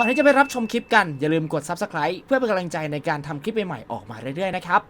ก่อนที่จะไปรับชมคลิปกันอย่าลืมกด Subscribe เพื่อเป็นกำลังใจในการทำคลิปใหม่ๆออกมาเรื่อยๆนะครับ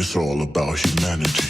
It's all about humanity.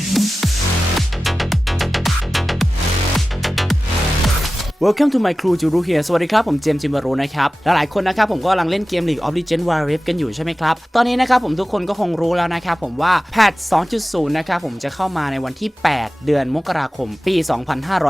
Welcome to my crew จูรูเฮียสวัสดีครับ ผมเจมส์จิมบารูนะครับและหลายคนนะครับผมก็กำลังเล่นเกม League of Legends Wild Rift กันอยู่ใช่ไหมครับ ตอนนี้นะครับผมทุกคนก็คงรู้แล้วนะครับผมว่าแพท 2.0 นะครับผมจะเข้ามาในวันที่ 8 เดือนมกราคมปี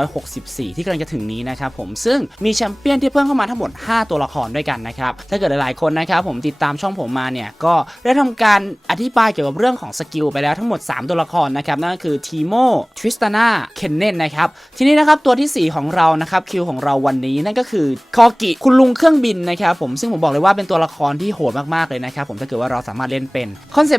2564 ที่กำลังจะถึงนี้นะครับผมซึ่งมีแชมเปี้ยนที่เพิ่มเข้ามาทั้งหมด 5 ตัวละครด้วยกันนะครับถ้าเกิดหลายๆคนนะครับผมติดตามช่องผมมาเนี่ยก็ได้ทำการอธิบายเกี่ยวกับเรื่องของสกิลไปแล้วทั้งหมด 3 ตัวละครนะครับนั่นก็คือทีโมทริสตานาเคนเนนนะครับทีนี้นะครับตัวที่ 4 ของเรานะครับคิวของเราวันนี้นั่นก็คือคอกิคุณลุงเครื่องบินนะครับผมซึ่งผมบอกเลยว่าเป็นตัวละครที่โหดมากๆเลยนะครับผมถ้าเกิดว่าเราสามารถเล่นเป็นคอนเซป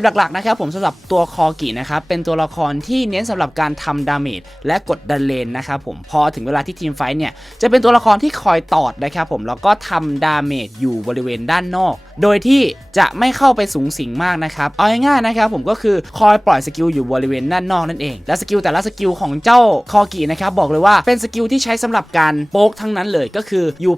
ต์หลักๆนะครับผมสำหรับตัวคอกินะครับเป็นตัวละครที่เน้นสำหรับการทำดาเมจและกดดันเลนนะครับผมพอถึงเวลาที่ทีมไฟท์เนี่ยจะเป็นตัวละครที่คอยตอดนะครับผมแล้วก็ทำดาเมจอยู่บริเวณด้านนอกโดยที่จะไม่เข้าไปสูงสิงมากนะครับ เอาง่ายๆนะครับผมก็คือคอยปล่อยสกิลอยู่บริเวณด้านนอกนั่นเอง และสกิลแต่ละสกิลของเจ้าคอกินะครับบอกเลยว่าเป็นสกิลที่ใช้สำหรับการโป๊กทั้งนั้นเลยก็คืออยู่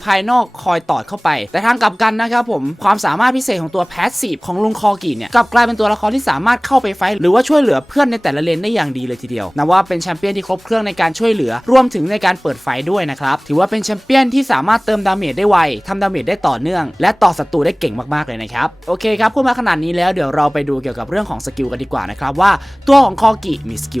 ภายนอกคอยตอดเข้าไป แต่ทางกลับกันนะครับผมความสามารถพิเศษของตัวแพสซีฟของลุงคอกิเนี่ยกลับกลายเป็นตัวละครที่สามารถเข้าไปไฟหรือว่าช่วยเหลือเพื่อนในแต่ละเลนได้อย่างดีเลยทีเดียวนับว่าเป็นแชมเปี้ยนที่ครบเครื่องในการช่วยเหลือรวมถึงในการเปิดไฟด้วยนะครับถือว่าเป็นแชมเปี้ยนที่สามารถเติมดาเมจได้ไวทำดาเมจได้ต่อเนื่อง และต่อศัตรูได้เก่งมากๆเลยนะครับโอเคครับพูดมาขนาดนี้แล้วเดี๋ยวเราไปดูเกี่ยวกับเรื่องของสกิลกันดีกว่านะครับว่าตัวของคอกิมีสกิ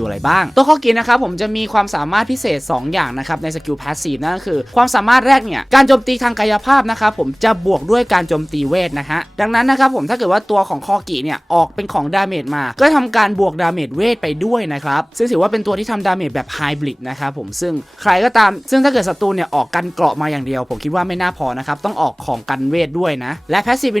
ลอะไรบ้าง ตัวคอกินะครับผมจะมีความสามารถพิเศษ 2 อย่างนะครับในสกิลพาสซีฟนั่นก็คือ ความสามารถแรกเนี่ยการโจมตีทางกายภาพนะครับผมจะบวกด้วยการโจมตีเวทนะฮะดังนั้นนะครับผมถ้าเกิดว่าตัวของคอกิเนี่ยออกเป็นของดาเมจมา ก็ทำการบวกดาเมจเวทไปด้วยนะครับซึ่งถือว่าเป็นตัวที่ทำดาเมจแบบไฮบริดนะครับผมซึ่งใครก็ตาม ซึ่งถ้าเกิดศัตรูเนี่ยออกกันเกราะมาอย่างเดียว ผมคิดว่าไม่น่าพอนะครับต้องออกของกันเวทด้วยนะและแพสซีฟเป็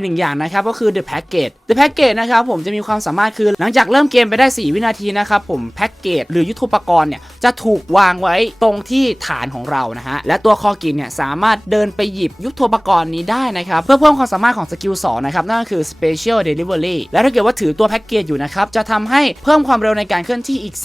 นหนึ่งอย่างนะครับก็คือ The Package The Package นะครับผมจะมีความสามารถคือหลังจากเริ่มเกมไปได้ 4 วินาทีนะครับผมแพ็กเกจหรือยุทโธปกรณ์เนี่ยจะถูกวางไว้ตรงที่ฐานของเรานะฮะและตัวคอกินเนี่ยสามารถเดินไปหยิบยุทโธปกรณ์นี้ได้นะครับเพื่อเพิ่มความสามารถของสกิล2นะครับนั่นก็คือ Special Delivery และถ้าเกิดว่าถือตัวแพ็กเกจอยู่นะครับจะทำให้เพิ่มความเร็วในการเคลื่อนที่อีก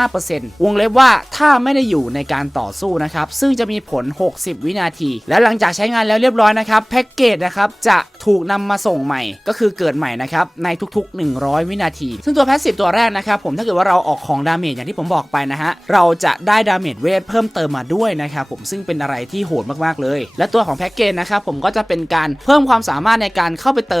35%วงเล็บว่าถ้าไม่ได้อยู่ในการต่อสู้นะครับซึ่งจะมีผล 60 วินาที และหลังจากใช้งานแล้วเรียบร้อยนะครับแพ็กเกจนะครับจะถูกนำมาส่งใหม่ ก็คือเกิดใหม่นะครับในทุกๆ 100 วินาที ซึ่งตัวแพสซีฟตัวแรกนะครับผมถ้าเกิดว่าเราออกของดาเมจอย่างที่ผมบอกไปนะฮะเราจะได้ดาเมจเวทเพิ่มเติมมาด้วยนะครับผมซึ่งเป็นอะไรที่โหดมากๆเลย และตัวของแพ็กเกจนะครับผมก็จะเป็นการเพิ่มความสามารถในการเข้าไปเติ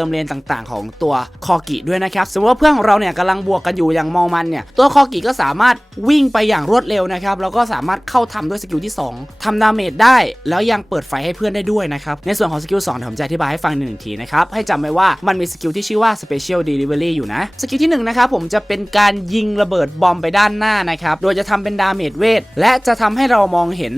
มเลนต่างๆ ของตัวคอกิด้วยนะครับสมมติว่าเพื่อนของเราเนี่ยกำลังบวกกันอยู่อย่างมองมันเนี่ยตัวคอกิก็สามารถวิ่งไปอย่างรวดเร็วนะครับแล้วก็สามารถเข้าทำด้วยสกิลที่ 2ทำดาเมจได้ แล้วยังเปิดไฟให้เพื่อนได้ด้วยนะครับในส่วนของสกิล2ผมจะอธิบายให้ฟังหนึ่งทีนะครับให้จำไว้ว่ามันมีสกิลที่ชื่อว่า Special Delivery อยู่นะ สกิลที่1นนะครับผมจะเป็นการยิงระเบิดบอมไปด้านหน้านะครับ โดยจะทำเป็นดาเมจเวท และจะทำให้เรามองเห็น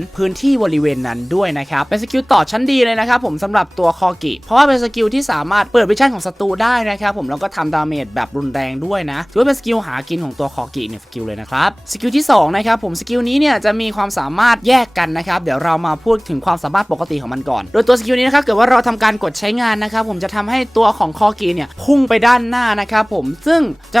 พื้นที่บริเวณนั้นด้วยนะครับ เป็นสกิลต่อชั้นดีเลยนะครับผมสำหรับตัวคอกิ เพราะว่าเป็นสกิลที่สามารถเปิดวิชั่นของศัตรูได้นะครับผมแล้วก็ทำดาเมจแบบรุนแรงด้วยนะถือว่าเป็นสกิลหากินของตัวคอกิเนี่ยสกิลเลยนะครับสกิลที่สองนะครับผมสกิลนี้เนี่ยจะมีความสามารถแยกกันนะครับเดี๋ยวเรามาพูดถึงความสามารถปกติของมันก่อน โดยตัวสกิลนี้นะครับเกิดว่าเราทำการกดใช้งานนะครับผมจะทำให้ตัวของคอกิเนี่ยพุ่งไปด้านหน้านะครับผมซึ่งจะ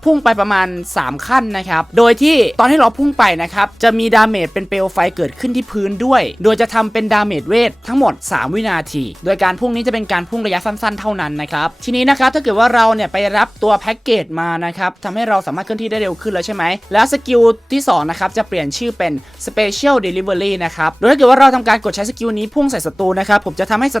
พุ่งไปประมาณ 3 ขั้นนะครับโดยที่ตอนที่เราพุ่งไปนะครับจะมีดาเมจเป็นเปลวไฟเกิดขึ้นที่พื้นด้วย โดยจะทำเป็นดาเมจเวททั้งหมด 3 วินาที โดยการพุ่งนี้จะเป็นการพุ่งระยะสั้นๆ เท่านั้นนะครับทีนี้นะครับถ้าเกิดว่าเราเนี่ยไปรับตัวแพ็กเกจมานะครับทำให้เราสามารถเคลื่อนที่ได้เร็วขึ้นแล้วใช่ไหมแล้วสกิลที่สองนะครับจะเปลี่ยนชื่อเป็น Special Delivery นะครับโดยถ้าเกิดว่าเราทำการกดใช้สกิลนี้พุ่งใส่ศัตรูนะครับผมจะทำให้ศั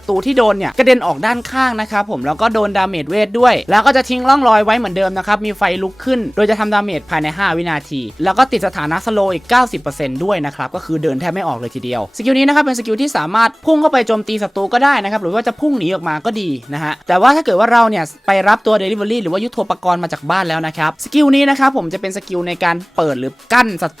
ตรูที่โดนเนี่ยกระเด็นออกด้านข้างนะครับผมแล้วก็โดนดาเมจเวทด้วย แล้วก็จะทิ้งร่องรอยไว้เหมือนเดิมนะครับมีไฟลุกขึ้น โดยจะทำดาเมจภายใน 5 วินาที แล้วก็ติดสถานะสโลอีก 90%ด้วยนะครับก็คือเดินแทบไม่ออกเลยทีเดียวสกิลนี้นะครับเป็นสกิลที่สามารถพุ่งเข้าไปโจมตีศัตรูก็ได้นะครับหรือว่าจะพุ่งหนีออกมาก็ดีนะฮะแต่ว่าถ้าเกิดว่าเราเนี่ยไปรับตัว Delivery หรือว่ายุทโธปกรณ์มาจากบ้านแล้วนะครับสกิลนี้นะครับผมจะเป็นสกิลในการเปิดหรือกั้นศัต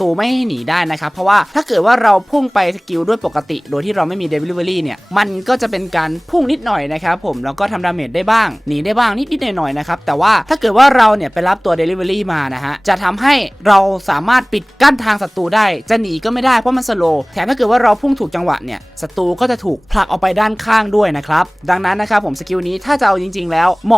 รูไม่ให้หนีได้นะครับเพราะว่าถ้าเกิดว่าเราพุ่งไปสกิลด้วยปกติ โดยที่เราไม่มี Delivery เนี่ยมันก็จะเป็นการพุ่งนิดหน่อยนะครับผมแล้วก็ทำดาเมเมจได้บ้าง หนีได้บ้างนิดๆหน่อยๆนะครับ แต่ว่าถ้าเกิดว่าเราเนี่ยไปรับตัว Delivery มานะฮะ จะทำให้เราสามารถปิดกั้นทางศัตรูได้ จะหนีก็ไม่ได้เพราะมันสโลว์แถมถ้าเกิดว่าเราพุ่งถูกจังหวะเนี่ยศัตรูก็จะถูกผลักออกไปด้านข้างด้วยนะครับ ดังนั้นนะครับผมสกิลนี้ถ้าจะเอาจริง ๆ แล้วเหม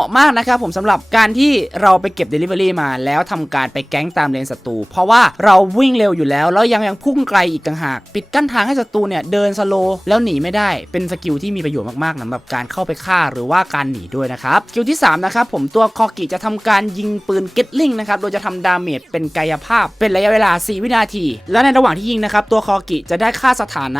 าะมากนะครับผมสำหรับการที่เราไปเก็บ Delivery มา แล้วทำการไปแก๊งตามเลนศัตรูเพราะว่าเราวิ่งเร็วอยู่แล้วแล้วยังยังพุ่งไกลอีกต่างหาก ปิดกั้นทางให้ศัตรูเนี่ยเดินสโลว์แล้วหนีไม่ได้เป็นสกิลที่มีประโยชน์มากๆสำหรับการเข้าไปฆ่าหรือว่าการหนีด้วยนะครับสกิลที่3นะครับผมตัวคอกิจะทำการยิงปืนเกตลิงนะครับโดยจะทำดาเมจเป็นกายภาพ เป็นระยะเวลา 4 วินาที และในระหว่างที่ยิงนะครับตัวคอกิจะได้ค่าสถาน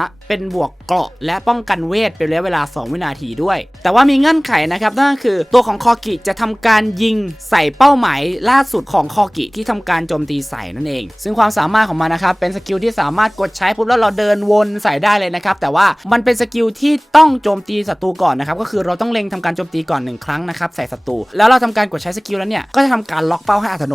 ะ เป็นบวกเกราะและป้องกันเวทเป็นระยะเวลา 2 วินาทีด้วย แต่ว่ามีเงื่อนไขนะครับนั่นก็คือตัวของคอกิจะทำการยิงใส่เป้าหมายล่าสุดของคอกิที่ทำการโจมตีใส่นั่นเอง ซึ่งความสามารถของมันนะครับเป็นสกิลที่สามารถกดใช้ปุ๊บแล้วเราเดินวนใส่ได้เลยนะครับแต่ว่ามันเป็นสกิลที่ต้องโจมตีศัตรูก่อนนะครับก็คือเราต้องเล็งทำการโจมตีก่อนหนึ่งครั้งนะครับใส่ศัตรูแล้วเราทำการกดใช้สกิลแล้วเนี่ยก็จะทำการล็อกเป้าให้อัตโน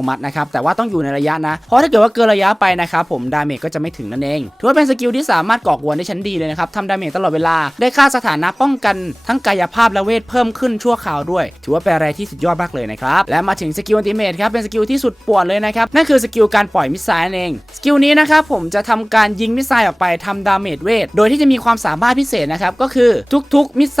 มัตินะครับแต่ว่าต้องอยู่ในระยะนะเพราะถ้าเกิดว่าเกินระยะไปนะครับผมดาเมจก็จะไม่ถึงนั่นเองถือว่าเป็นสกิลที่สามารถก่อกวนได้ชันดีเลยนะครับทำดาเมจตลอดเวลา ได้ค่าสถานะป้องกันทั้งกายภาพและเวทเพิ่มขึ้นชั่วคราวด้วย ถือว่าเป็นอะไรที่สุดยอดมากเลยนะครับและมาถึงสกิลอันติเมทครับเป็นสกิลที่สุดปวนเลยนะครับนั่นคือสกิลการปล่อยมิสไซล์นั่นเองสกิลนี้นะครับผมจะทำการยิงมิสไซล์ออกไปทำดาเมจเวทโดยที่จะมีความสามารถพิเศษนะครับก็คือทุกๆมิสไซ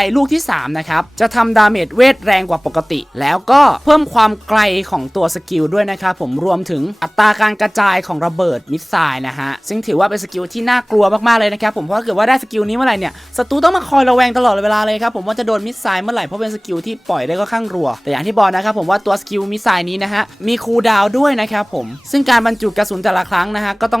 ล์ลูกที่3นะครับจะทำดาเมจเวทแรงกว่าปกติ แล้วก็เพิ่มความไกลของตัวสกิลด้วยนะครับผมรวมถึงอัตราการกระจายของระเบิดมิสไซล์นะฮะซึ่งถือว่าเป็นสกิลที่น่ากลัวมากๆเลยนะครับผมเราะเกิดว่าได้สกิลนี้เมื่อไหร่เนี่ยศัตรูต้องมาคอยระแวงตลอดเวลาเลยครับผมว่าจะโดนมิสไซล์เมื่อไหร่เพราะเป็นสกิลที่ปล่อยได้ก็ข้างรัว แต่อย่างที่บอกนะครับผมว่าตัวสกิลมิสไซล์นี้นะฮะมีคูลดาวด้วยนะครับผมซึ่งการบรรจุกระสุนแต่ละครั้งนะฮะก็ต้อ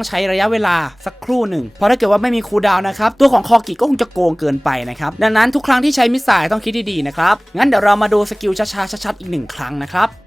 งใช้ระยะเวลาสักครู่หนึ่งเพราะถ้าเกิดว่าไม่มีคูลดาวน์นะครับตัวของคอกิก็คงจะโกงเกินไปนะครับดังนั้นทุกครั้งที่ใช้มิสไซล์ต้องคิดดีๆนะครับงั้นเดี๋ยวเรามาดูสกิลช้าๆชัดๆอีกหนึ่งครั้งนะครับ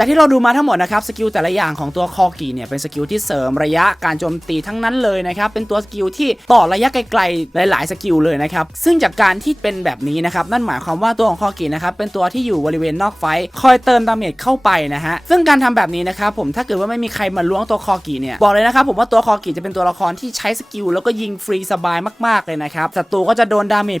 จากที่เราดูมาทั้งหมดนะครับสกิลแต่ละอย่างของตัวคอกีเนี่ยเป็นสกิลที่เสริมระยะการโจมตีทั้งนั้นเลยนะครับเป็นตัวสกิลที่ต่อระยะไกลๆหลาย ๆ สกิลเลยนะครับซึ่งจากการที่เป็นแบบนี้นะครับนั่นหมายความว่าตัวของคอกีนะครับเป็นตัวที่อยู่บริเวณนอกไฟคอยเติมดาเมจเข้าไปนะฮะซึ่งการทำแบบนี้นะครับผมถ้าเกิดว่าไม่มีใครมาล้วงตัวคอกีเนี่ยบอกเลยนะครับผมว่าตัวคอกีจะเป็นตัวละครที่ใช้สกิลแล้วก็ยิงฟรีสบายมากๆเลยนะครับศัตรูก็จะโดนดาเมจ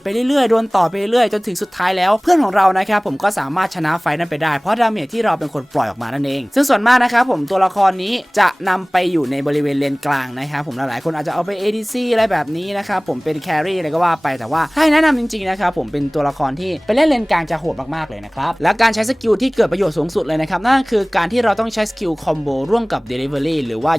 ไปเรื่อยๆโดนต่อไปเรื่อยๆจนถึงสุดท้ายแล้ว เพื่อนของเรานะครับผมก็สามารถชนะไฟนั้นไปได้เพราะดาเมจที่เราเป็นคนปล่อยออกมานั่นเอง ซึ่งส่วนมากนะครับผมตัวละครนี้จะนำไปอยู่ในบริเวณเลนกลางนะครับผมหลายๆคนอาจจะเอาไป ADC อะไรแบบนี้นะครับผมเป็นแครี่อะไรก็ว่าไปแต่ว่าถ้าให้แนะนำจริงๆนะครับผมเป็นตัวละครที่ไปเล่นเลนกลางจะโหดมากๆเลยนะครับและการใช้สกิลที่เกิดประโยชน์สูงสุดเลยนะครับนั่นคือการที่เราต้องใช้สกิลคอมโบร่วมกับ Delivery หรือว่า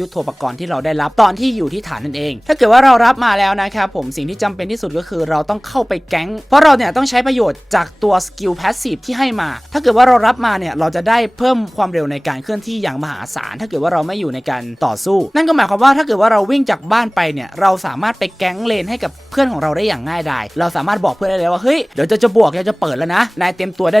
ยุทโธปกรณ์ที่เราได้รับตอนที่อยู่ที่ฐานนั่นเอง ถ้าเกิดว่าเรารับมาแล้วนะครับผมสิ่งที่จำเป็นที่สุดก็คือเราต้องเข้าไปแก๊ง เพราะเราเนี่ยต้องใช้ประโยชน์จากตัวสกิลพาสซีฟที่ให้มา ถ้าเกิดว่าเรารับมาเนี่ยเราจะได้เพิ่มความเร็วในการเคลื่อนที่อย่างมหาศาลถ้าเกิดว่าเราไม่อยู่ในการต่อสู้ นั่นก็หมายความว่าถ้าเกิดว่าเราวิ่งจากบ้านไปเนี่ยเราสามารถไปแก๊งเลนให้กับเพื่อนของเราได้อย่างง่ายดายเราสามารถบอกเพื่อนได้เลยว่าเฮ้ยเดี๋ยวจะจะบวกเดี๋ยวจะเปิดแล้วนะนายเตรียมตัวได้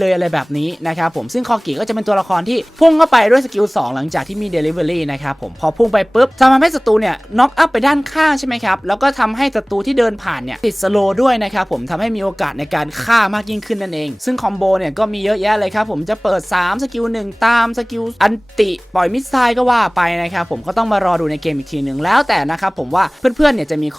เลยอะไรแบบนี้นะครับผมซึ่งคอกิก็จะเป็นตัวละครที่พุ่งเข้าไปด้วยสกิล2หลังจากที่มี Delivery นะครับผมพอพุ่งไปปุ๊บจะทำให้ศัตรูเนี่ยน็อกอัพไปด้านข้างใช่ไหมครับแล้วก็ทำให้ศัตรูที่เดินผ่านเนี่ยติดสโลด้วยนะครับผมทำให้มีโอกาสในการฆ่ามากยิ่งขึ้นนั่นเอง ซึ่งคอมโบเนี่ยก็มีเยอะแยะเลยครับผมจะเปิด 3 สกิล1ตาามสกิลอันติปล่อยมิสไซล์ก็ว่าไปนะครับผมก็ต้องมารอดูในเกมอีกทีหนึ่งแล้วแต่นะครับผมว่าเพื่อนๆเนี่ยจะมีค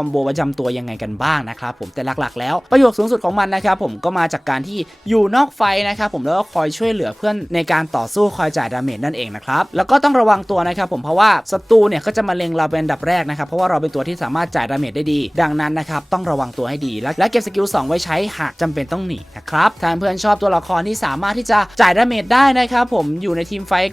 อมโบประจำตัวยังไงกันบ้างนะครับผมแต่หลักๆ แล้วประโยชน์สูงสุดของมันนะครับผมก็มาจากการที่อยู่นอกไฟนะครับผมแล้วก็คอยช่วยเหลือเพื่อนในการต่อสู้คอยจ่ายดาเมจนั่นเองนะครับแล้วก็ต้องระวังตัวนะครับผมเพราะว่าศัตรูเนี่ยก็จะมาเล็งเราเป็นอันดับแรกนะครับเพราะว่าเราเป็นตัวที่สามารถจ่ายดาเมจได้ดี ดังนั้นนะครับต้องระวังตัวให้ดี และและเก็บสกิล2ไว้ใช้หากจำเป็นต้องหนีนะครับถ้าเพื่อนชอบตัวละครที่สามารถที่จะจ่ายดาเมจได้นะครับผมอยู่ในทีมไฟ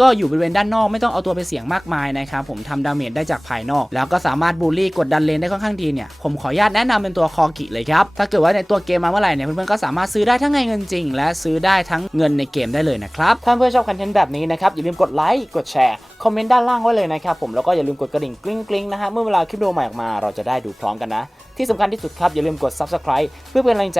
ก็อยู่บริเวณด้านนอกไม่ต้องเอาตัวไปเสี่ยงมากมายนะครับผมทำดาเมจได้จากภายนอก แล้วก็สามารถบูลลี่กดดันเลนได้ค่อนข้างดีเนี่ยผมขออนุญาตแนะนำเป็นตัวคอกิเลยครับถ้าเกิดว่าในตัวเกมมาเมื่อไหร่เนี่ยเพื่อนๆก็สามารถซื้อได้ทั้งเงินจริง และซื้อได้ทั้งเงินในเกมได้เลยนะครับถ้าเพื่อนชอบคอนเทนต์แบบนี้นะครับอย่าลืมกดไลค์กดแชร์คอมเมนต์ด้านล่างไว้เลยนะครับผมแล้วก็อย่าลืมกดกระดิ่งกริ๊งกริ๊งนะฮะเมื่อเวลาคลิปวิดีโอใหม่ออกมาเราจะได้ดูพร้อมกันนะ ที่สำคัญที่สุดครับอย่าลืมกด subscribe เพื่อเป็นกำลังใจ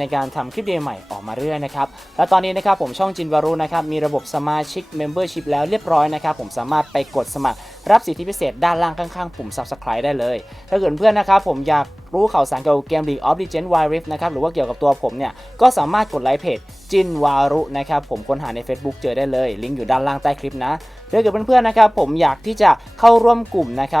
ในการทำคลิปวิดีใหม่ออกมาเรื่อยนะครับและตอนนี้นะครับผมช่องจินวารุนะครับมีระบบสมาชิก Membership แล้วเรียบร้อยนะครับผมสามารถไปกดสมัครรับสิทธิพิเศษด้านล่างข้างๆปุ่ม subscribe ได้เลย ถ้าเกิดเพื่อนนะครับผมอยากรู้ข่าวสารเกี่ยวกับเกม League of Legends Wild Rift นะครับหรือว่าเกี่ยวกับตัวผมเนี่ยก็สามารถกดไลค์เพจจินวารุนะครับผมค้นหาใน Facebook เจอได้เลย ลิงก์อยู่ด้านล่างใต้คลิปนะ ถ้าเกิดเพื่อนๆนะครับผมอยากที่จะเข้าร่วมกลุ่มนะครั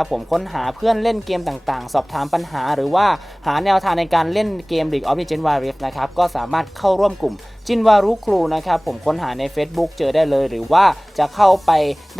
บผมค้นหาเพื่อนเล่นเกมต่างๆ สอบถามปัญหา หรือว่าหาแนวทางในการเล่นเกม League of Legends Wild Rift นะครับก็สามารถเข้าร่วมกลุ่ม จินวารุครูนะครับผมค้นหาใน Facebook เจอได้เลย หรือว่าจะเข้าไป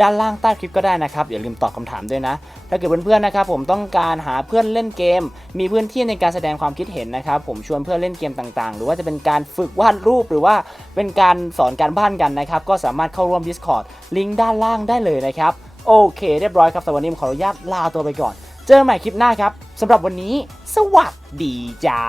ด้านล่างใต้คลิปก็ได้นะครับ อย่าลืมตอบคำถามด้วยนะ ถ้าเกิดเพื่อนๆนะครับผมต้องการหาเพื่อนเล่นเกม มีพื้นที่ในการแสดงความคิดเห็นนะครับผมชวนเพื่อนเล่นเกมต่างๆ หรือว่าจะเป็นการฝึกวาดรูปหรือว่าเป็นการสอนการบ้านกันนะครับก็สามารถเข้าร่วม Discord ลิงก์ด้านล่างได้เลยนะครับโอเค เรียบร้อยครับแต่วันนี้ผมขออนุญาตลาตัวไปก่อน เจอกันใหม่คลิปหน้าครับสำหรับวันนี้ สวัสดีจ้า